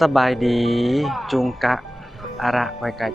สบายดีจุงกะอาระไว้กั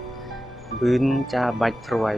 บืนจะบัดถรวย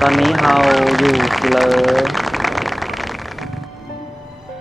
ตอนนี้เฮาอยู่ที่เลย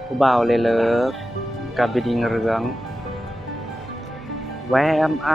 ผู้บ่าวเลยเลิกกับบิดิงเรือง แวมไอ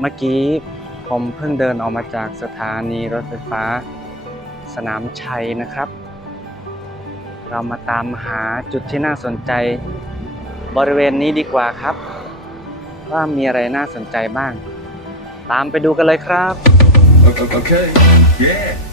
เมื่อกี้ผมเพิ่งเดินออกมาจากสถานีรถไฟฟ้า สนามชัยนะครับ เรามาตามหาจุดที่น่าสนใจ บริเวณนี้ดีกว่าครับ ว่ามีอะไรน่าสนใจบ้าง ตามไปดูกันเลยครับ Okay. Yeah.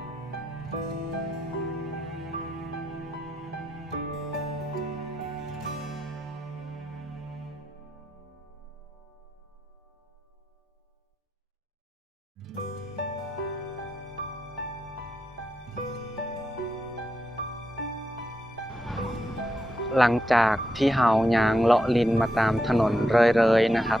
หลังจากที่เฮายางเลาะลินมาตามถนนเรยๆนะครับ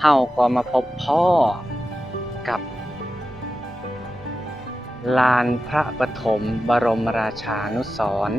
เฮาก็มาพบพ่อกับลานพระปฐมบรมราชานุสร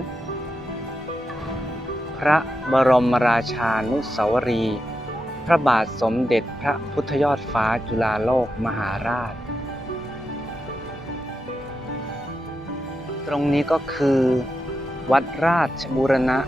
พระบรมราชานุสาวรี พระบาทสมเด็จพระพุทธยอดฟ้าจุฬาโลกมหาราช ตรงนี้ก็คือวัดราชบูรณะ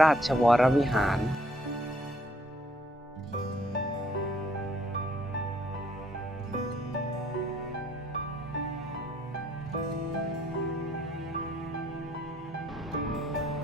ราชวรวิหาร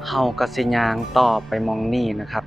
เฮากสิยางต่อไปมองนี่นะครับ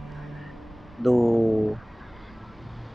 ดู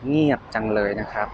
เงียบจังเลยนะครับ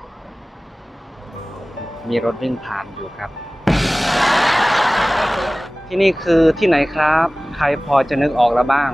มีรถวิ่งผ่านอยู่ครับ ที่นี่คือที่ไหนครับ ใครพอจะนึกออกแล้วบ้าง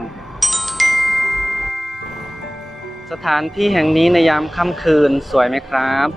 สถานที่แห่งนี้ในยามค่ำคืนสวยไหมครับ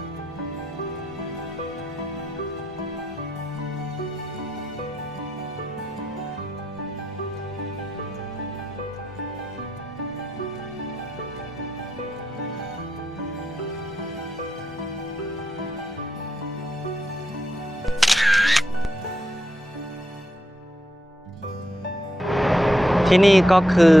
ที่นี่ก็คือ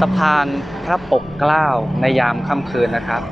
สะพานพระปกเกล้าในยามค่ำคืนนะครับ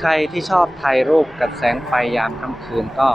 ใครที่ชอบถ่ายรูปกับแสงไฟยามค่ำคืนก็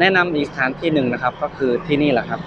แนะนำอีกสถานที่หนึ่งนะครับ ก็คือที่นี่แหละครับ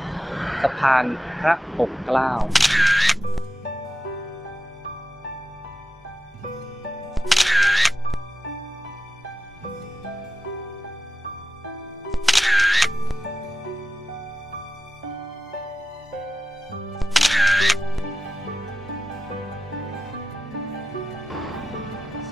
สะพานพระปกเกล้า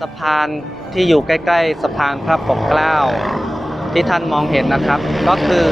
สะพานที่อยู่ใกล้ ๆ สะพานพระปกเกล้า ที่ท่านมองเห็นนะครับ ก็คือ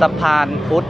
สะพานพุทธ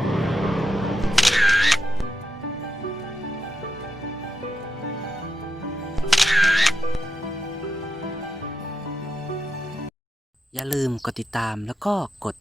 อย่าลืมกดติดตามแล้วก็กด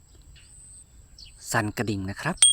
สั่นกระดิ่งนะครับ